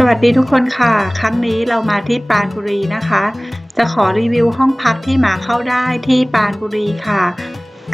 สวัสดีทุกคนค่ะ ครั้งนี้เรามาที่ปรานบุรีนะคะ จะขอรีวิวห้องพักที่หมาเข้าได้ที่ปรานบุรีค่ะ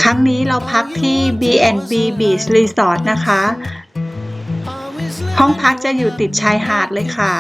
ครั้งนี้เราพักที่ B&B Beach Resort นะคะ ห้องพักจะอยู่ติดชายหาดเลยค่ะ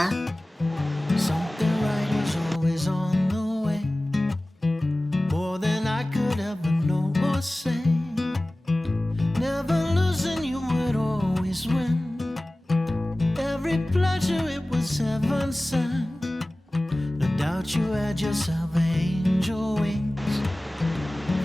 No doubt you had yourself angel wings.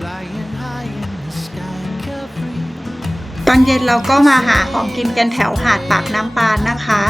Flying high in the sky, carefree. ตอนเย็นเราก็มาหาของกินกันแถวหาดปากน้ำปานนะคะ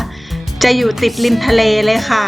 จะอยู่ติดริมทะเลเลยค่ะ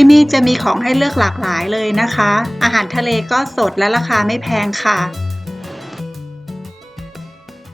ที่นี่จะมีของให้เลือกหลากหลายเลยนะคะ อาหารทะเลก็สดและราคาไม่แพงค่ะ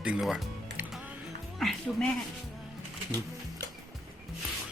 จริงเลยว่ะดูแม่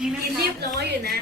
กินเรียบร้อยอยู่นะ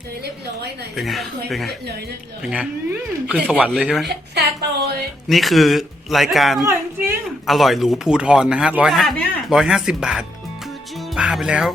เธอเรียบร้อยหน่อยเป็นไงเป็นไง เลยเรียบร้อยเป็นไงขึ้นสวรรค์เลยใช่ไหมตาโตเลยนี่คือรายการอร่อยจริง อร่อยหรูภูทรนะฮะร้อยห้าบาทเนี่ย ร้อยห้าสิบบาทป้าไปแล้ว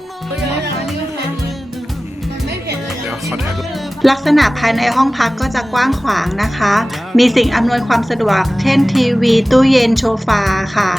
มันไม่เผ็ดเลยเดี๋ยวขอถ่ายรูป ลักษณะภายในห้องพักก็จะกว้างขวางนะคะ มีสิ่งอำนวยความสะดวก เช่นทีวี ตู้เย็นโซฟาค่ะ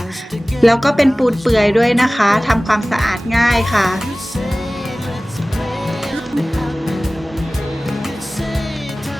แล้วก็เป็นปูนเปื่อยด้วยนะคะทำความสะอาดง่ายค่ะ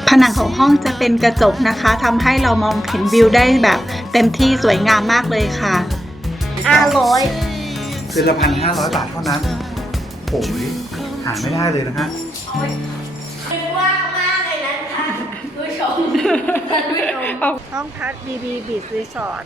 ผนังของห้องจะเป็นกระจกนะคะทำให้เรามองเห็นวิวได้แบบเต็มที่สวยงามมากเลยค่ะอร่อยคืนละพันห้าร้อยบาทเท่านั้นโอ้ยหาไม่ได้เลยนะฮะ ชมท่านผู้ชมห้องพัก BB Beach Resort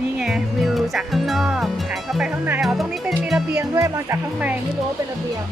นี่ไงวิวจากข้างนอกถ่ายเข้าไปข้างในอ๋อตรงนี้เป็นมีระเบียงด้วยมองจากข้างในไม่รู้ว่าเป็นระเบียง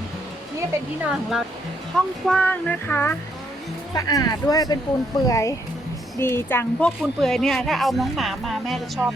นี่เป็นที่นอนของเราห้องกว้างนะคะ สะอาดด้วยเป็นปูนเปื่อย ดีจังพวกปูนเปื่อยเนี่ยถ้าเอาน้องหมามาแม่จะชอบ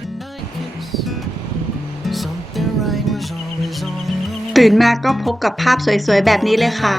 Something right was always on the ตื่นมาก็พบกับภาพสวยๆแบบนี้เลยค่ะ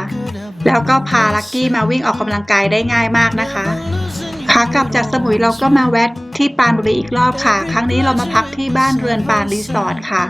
แล้วก็พาลักกี้มาวิ่งออกกำลังกายได้ง่ายมากนะคะขากลับจากสมุยเราก็มาแวะที่ปานบุรีอีกรอบค่ะ ครั้งนี้เรามาพักที่บ้านเรือนปานรีสอร์ทค่ะ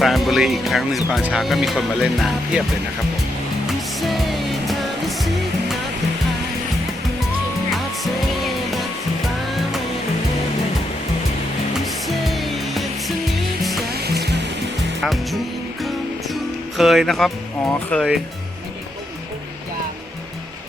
ปานบุรีอีกครั้งหนึ่งตอนเช้าก็มีคนมาเล่นน้ำเพียบเลยนะครับผม ครับ dream come true. เคยนะครับ อ๋อเคย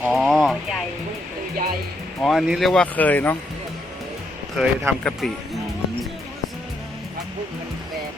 อ๋อ ใหญ่ตัวใหญ่อ๋อ อันนี้เรียกว่าเคยเนาะ เคยทำกะปิอืมผักบุ้งมันแบบ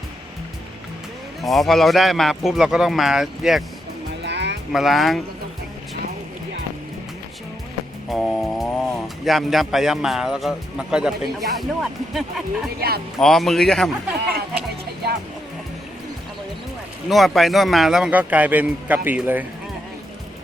อ๋อ พอเราได้มาปุ๊บเราก็ต้องมาแยก ต้องมาล้างมาล้าง แล้วต้องใส่กระเช้าไปย่างอ๋อย่ำย่ำไปย่ำมาแล้วก็มันก็จะเป็นยานวดมือก็ย่างอ๋อ มือย่ถ้ นวดำนวดไปนวดมาแล้วมันก็กลายเป็นกะปิเลย อ่า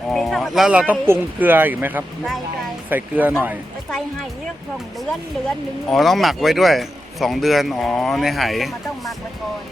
อ๋อ แล้วเราต้องปรุงเกลืออีกไหมครับ ใส่ใส่ใส่เกลือหน่อย ไปใส่ให้เรียกสองเดือนเดือนหนึงอ๋อ ต้องหมักไว้ด้วยสองเดือน อ๋อ ในไหมันต้องหมักไว้ก่อน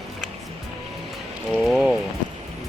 โอ้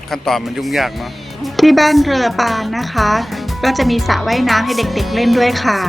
ขั้นตอนมันยุ่งยากเนาะ ที่บ้านเรือปานนะคะ ก็จะมีสระว่ายน้ำให้เด็กๆเล่นด้วยค่ะ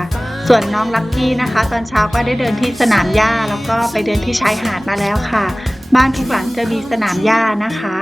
ส่วนน้องลักกี้นะคะ ตอนเช้าก็ได้เดินที่สนามหญ้าแล้วก็ไปเดินที่ชายหาดมาแล้วค่ะ บ้านทุกหลังจะมีสนามหญ้านะคะ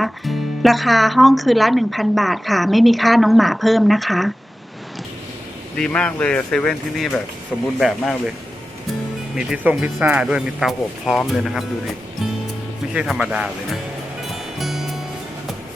ราคาห้องคืนละ 1,000 บาทค่ะ ไม่มีค่าน้องหมาเพิ่มนะคะ ดีมากเลยเซเว่นที่นี่แบบสมบูรณ์แบบมากเลย มีที่ส่งพิซซ่าด้วยมีเตาอบพร้อมเลยนะครับ ดูดิไม่ใช่ธรรมดาเลยนะ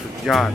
สุดยอด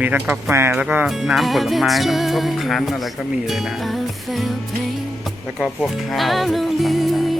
มีทั้งกาแฟแล้วก็น้ำผลไม้น้ำส้มคั้นอะไรก็มีเลยนะ I felt pain. แล้วก็พวกข้าว I know beauty after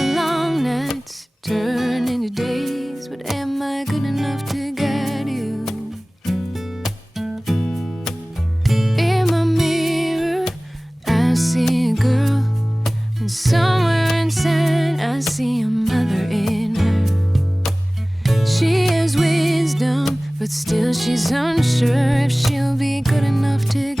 still she's unsure if she'll be good enough to